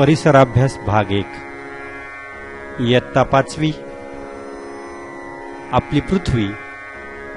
परिसराभ्यास भाग एक. इयत्ता पाचवी. आपली पृथ्वी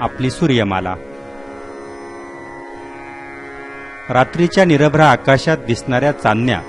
आपली सूर्यमाला. रात्रीच्या निरभ्र आकाशात दिसणाऱ्या चांदण्या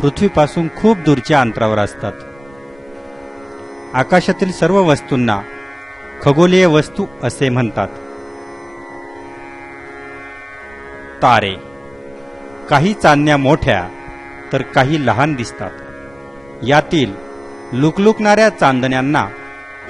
पृथ्वीपासून खूप दूरच्या अंतरावर असतात. आकाशातील सर्व वस्तूंना खगोलीय वस्तू असे म्हणतात. तारे. काही चांदण्या मोठ्या तर काही लहान दिसतात. यातील लुकलुकणाऱ्या चांदण्यांना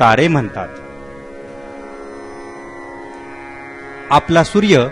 तारे म्हणतात. आपला सूर्य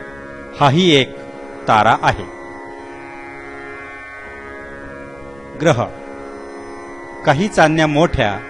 हाही एक तारा आहे. ग्रह. काही चांदण्या मोठ्या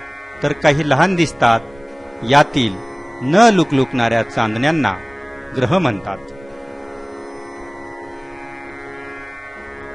तर काही लहान दिसतात. यातील न लुकलुकणाऱ्या चांदण्यांना ग्रह म्हणतात.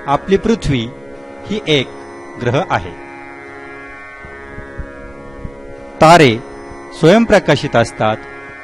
आपली पृथ्वी ही एक ग्रह आहे. तारे स्वयंप्रकाशित असतात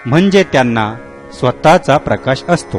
म्हणजे त्यांना स्वतःचा प्रकाश असतो.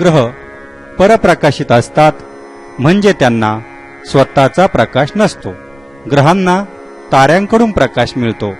ग्रह परप्रकाशित असतात म्हणजे त्यांना स्वतःचा प्रकाश नसतो. ग्रहांना ताऱ्यांकडून प्रकाश मिळतो.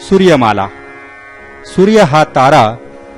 सूर्यमाला. सूर्य हा तारा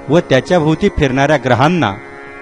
व त्याच्या भोवती फिरणाऱ्या ग्रहांना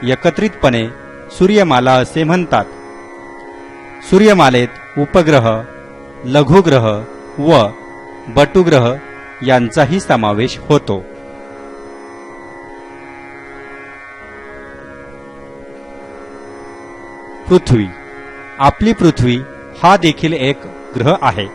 एकत्रितपणे सूर्यमाला असे म्हणतात. सूर्यमालेत उपग्रह लघुग्रह व बटुग्रह यांचाही समावेश होतो. पृथ्वी. आपली पृथ्वी हा देखील एक ग्रह आहे.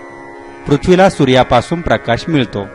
पृथ्वीला सूर्यापासून प्रकाश मिळतो.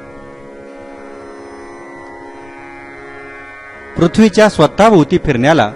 पृथ्वीच्या स्वतःभोवती फिरण्याला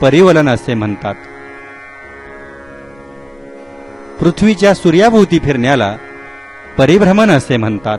परिवलन असे म्हणतात. पृथ्वीच्या सूर्याभोवती फिरण्याला परिभ्रमण असे म्हणतात.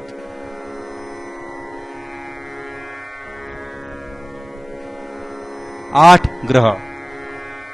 आठ ग्रह.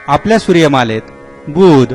आपल्या सूर्यमालेत बुध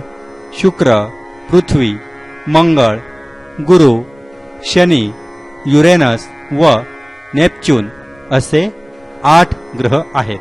शुक्र पृथ्वी मंगळ गुरु शनी युरेनस व नेपच्यून असे आठ ग्रह आहेत.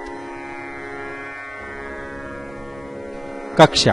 कक्षा.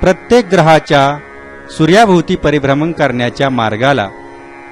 प्रत्येक ग्रहाच्या सूर्याभोवती परिभ्रमण करण्याच्या मार्गाला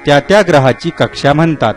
त्या त्या ग्रहाची कक्षा म्हणतात.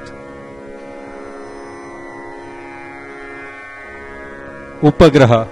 उपग्रह.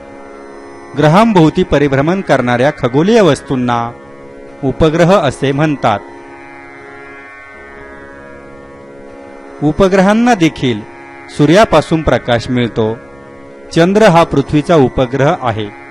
ग्रहांभोवती परिभ्रमण करणाऱ्या खगोलीय वस्तूंना उपग्रह असे म्हणतात. उपग्रहांना देखील सूर्यापासून प्रकाश मिळतो. चंद्र हा पृथ्वीचा उपग्रह आहे.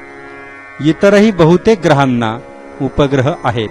इतरही बहुतेक ग्रहांना उपग्रह आहेत.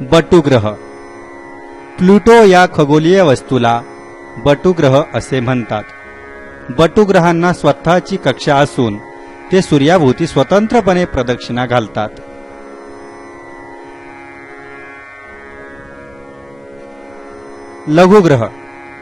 बटुग्रह. प्लुटो या खगोलीय वस्तूला बटुग्रह असे म्हणतात. बटुग्रहांना स्वतःची कक्षा असून ते सूर्याभोवती स्वतंत्रपणे प्रदक्षिणा घालतात. लघुग्रह.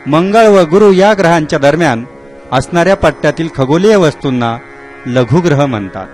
मंगळ व गुरु या ग्रहांच्या दरम्यान असणाऱ्या पट्ट्यातील खगोलीय वस्तूंना लघुग्रह म्हणतात.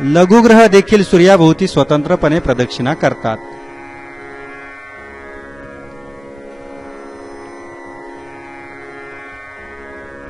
लघुग्रह देखील सूर्याभोवती स्वतंत्रपणे प्रदक्षिणा करतात.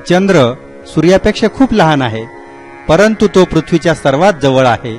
चंद्र सूर्यापेक्षा खूप लहान आहे परंतु तो पृथ्वीच्या सर्वात जवळ आहे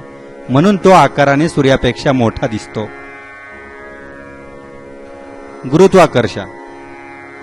म्हणून तो आकाराने सूर्यापेक्षा मोठा दिसतो. गुरुत्वाकर्षण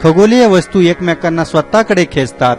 खगोलीय वस्तू एकमेकांना स्वतःकडे खेचतात.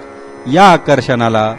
या आकर्षणाला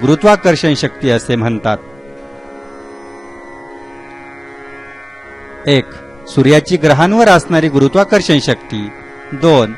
गुरुत्वाकर्षण शक्ती असे म्हणतात. एक सूर्याची ग्रहांवर असणारी गुरुत्वाकर्षण शक्ती. दोन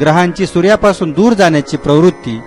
ग्रहांची सूर्यापासून दूर जाण्याची प्रवृत्ती.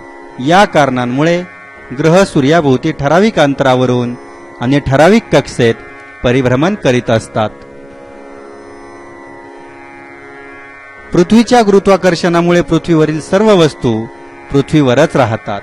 या कारणांमुळे ग्रह सूर्याभोवती ठराविक अंतरावरून आणि ठराविक कक्षेत परिभ्रमण करीत असतात. पृथ्वीच्या गुरुत्वाकर्षणामुळे पृथ्वीवरील सर्व वस्तू पृथ्वीवरच राहतात.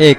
एक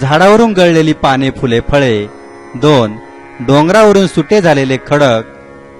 झाडावरून गळलेली पाने फुले फळे. दोन डोंगरावरून सुटे झालेले खडक.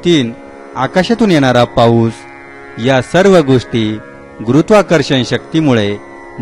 तीन आकाशातून येणारा पाऊस. या सर्व गोष्टी गुरुत्वाकर्षण शक्तीमुळे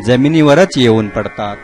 जमिनीवरच येऊन पडतात.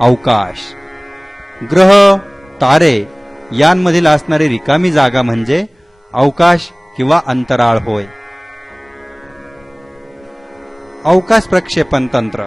अवकाश. ग्रह तारे यांमधील असणारी रिकामी जागा म्हणजे अवकाश किंवा अंतराळ होय. अवकाश प्रक्षेपण तंत्र.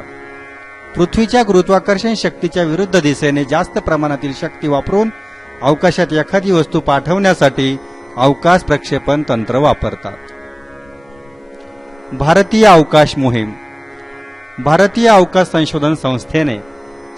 पृथ्वीच्या गुरुत्वाकर्षण शक्तीच्या विरुद्ध दिशेने जास्त प्रमाणातील शक्ती वापरून अवकाशात एखादी वस्तू पाठवण्यासाठी अवकाश प्रक्षेपण तंत्र वापरतात. भारतीय अवकाश मोहीम. भारतीय अवकाश संशोधन संस्थेने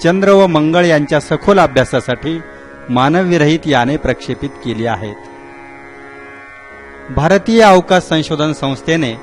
चंद्र व मंगळ यांच्या सखोल अभ्यासासाठी मानवविरहित याने प्रक्षेपित केली आहेत. भारतीय अवकाश संशोधन संस्थेने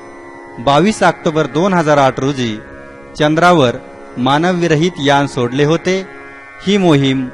बावीस ऑक्टोबर दोन हजार आठ रोजी चंद्रावर मानवविरहित यान सोडले होते. ही मोहीम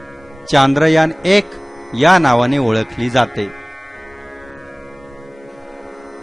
चांद्रयान एक या नावाने ओळखली जाते.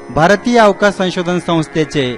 भारतीय अवकाश संशोधन संस्थेचे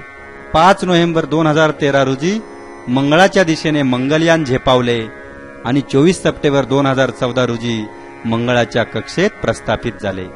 पाच नोव्हेंबर दोन हजार तेरा रोजी मंगळाच्या दिशेने मंगलयान झेपावले. आणि चोवीस सप्टेंबर दोन हजार चौदा रोजी मंगळाच्या कक्षेत प्रस्थापित झाले.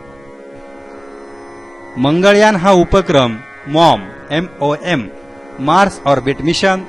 मंगळयान हा उपक्रम MOM M O M Mars orbit mission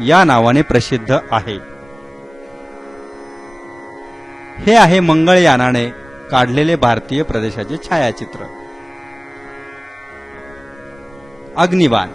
या नावाने प्रसिद्ध आहे. हे आहे मंगळयानाने काढलेले भारतीय प्रदेशाचे छायाचित्र. अग्निबाण.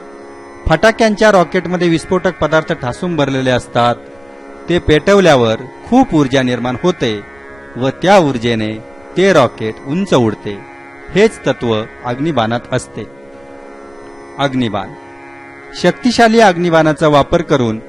फटाक्यांच्या रॉकेटमध्ये विस्फोटक पदार्थ ठासून भरलेले असतात. ते पेटवल्यावर खूप ऊर्जा निर्माण होते व त्या ऊर्जेने ते रॉकेट उंच उडते. हेच तत्व अग्निबाणात असते. अग्निबाण. शक्तिशाली अग्निबाणाचा वापर करून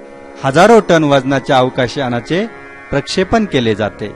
हजारो टन वजनाच्या अवकाशयानाचे प्रक्षेपण केले जाते.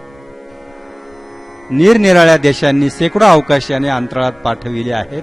निरनिराळ्या देशांनी शेकडो अवकाशयाने अंतराळात पाठविले आहेत.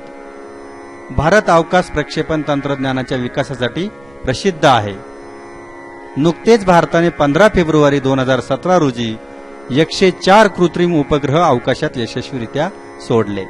भारत अवकाश प्रक्षेपण तंत्रज्ञानाच्या विकासासाठी प्रसिद्ध आहे. नुकतेच भारताने पंधरा फेब्रुवारी दोन हजार सतरा रोजी एकशे चार कृत्रिम उपग्रह अवकाशात यशस्वीरित्या सोडले.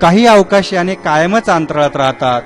काही अवकाशयाने कायमच अंतराळात राहतात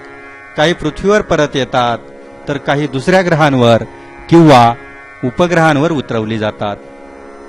काही पृथ्वीवर परत येतात तर काही दुसऱ्या ग्रहांवर किंवा उपग्रहांवर उतरवली जातात.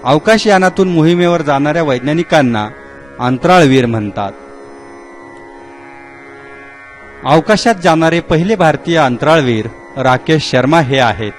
अवकाशयानातून मोहिमेवर जाणाऱ्या वैज्ञानिकांना अंतराळवीर म्हणतात. अवकाशात जाणारे पहिले भारतीय अंतराळवीर राकेश शर्मा हे आहेत.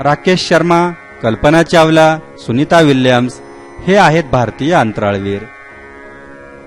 राकेश शर्मा कल्पना चावला सुनीता विल्यम्स हे आहेत भारतीय अंतराळवीर.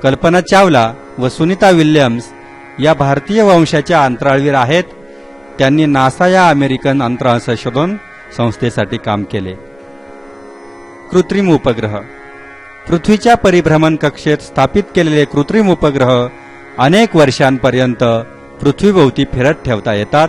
कल्पना चावला व सुनीता विल्यम्स या भारतीय वंशाच्या अंतराळवीर आहेत. त्यांनी नासा या अमेरिकन अंतराळ संशोधन संस्थेसाठी काम केले. कृत्रिम उपग्रह. पृथ्वीच्या परिभ्रमण कक्षेत स्थापित केलेले कृत्रिम उपग्रह अनेक वर्षांपर्यंत पृथ्वीभोवती फिरत ठेवता येतात.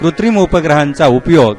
कृत्रिम उपग्रहांचा उपयोग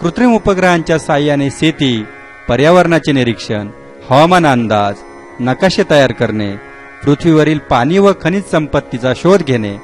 कृत्रिम उपग्रहांच्या साहाय्याने शेती पर्यावरणाचे निरीक्षण हवामान अंदाज नकाशे तयार करणे पृथ्वीवरील पाणी व खनिज संपत्तीचा शोध घेणे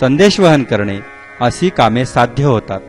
संदेशवहन करणे अशी कामे साध्य होतात.